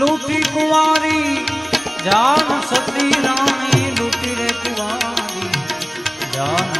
લૂટી કુંવારી જાન સતી રાણી લૂટી રે કુંવારી જાન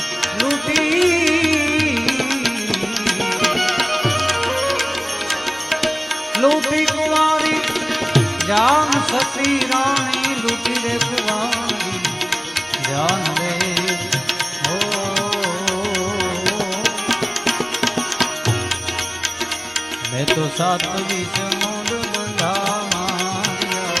મેં તો સાત દિવસ મોડ બંધા માર્યા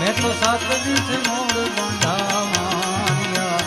મેં તો સાત દિવસ મોડ બંધા માર્યા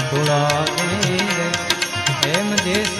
થોડા એમ દેશ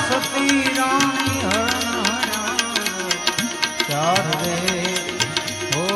સતી રાણી હરણ ચાર રે હો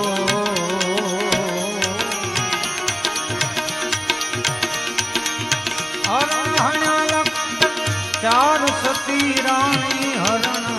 હરણ ચાર સતી રાણી હરણ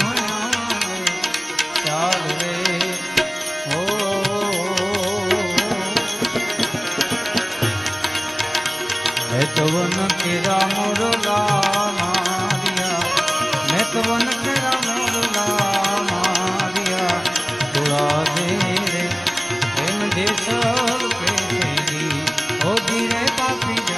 રામ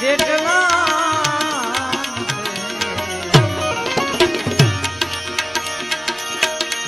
જેટલા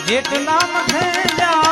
જેટલા મથે જા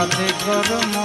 એટલા તે કર્મો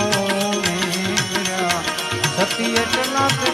સતી એટલા તે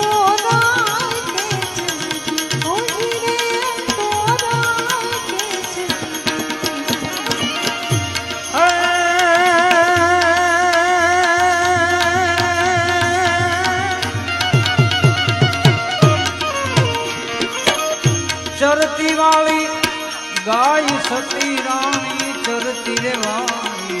રે વાણી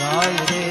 ગાય રે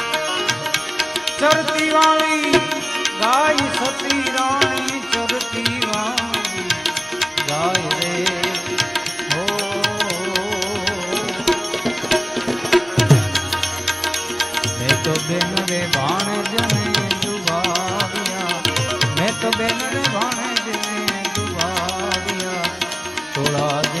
થોડા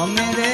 અમે રે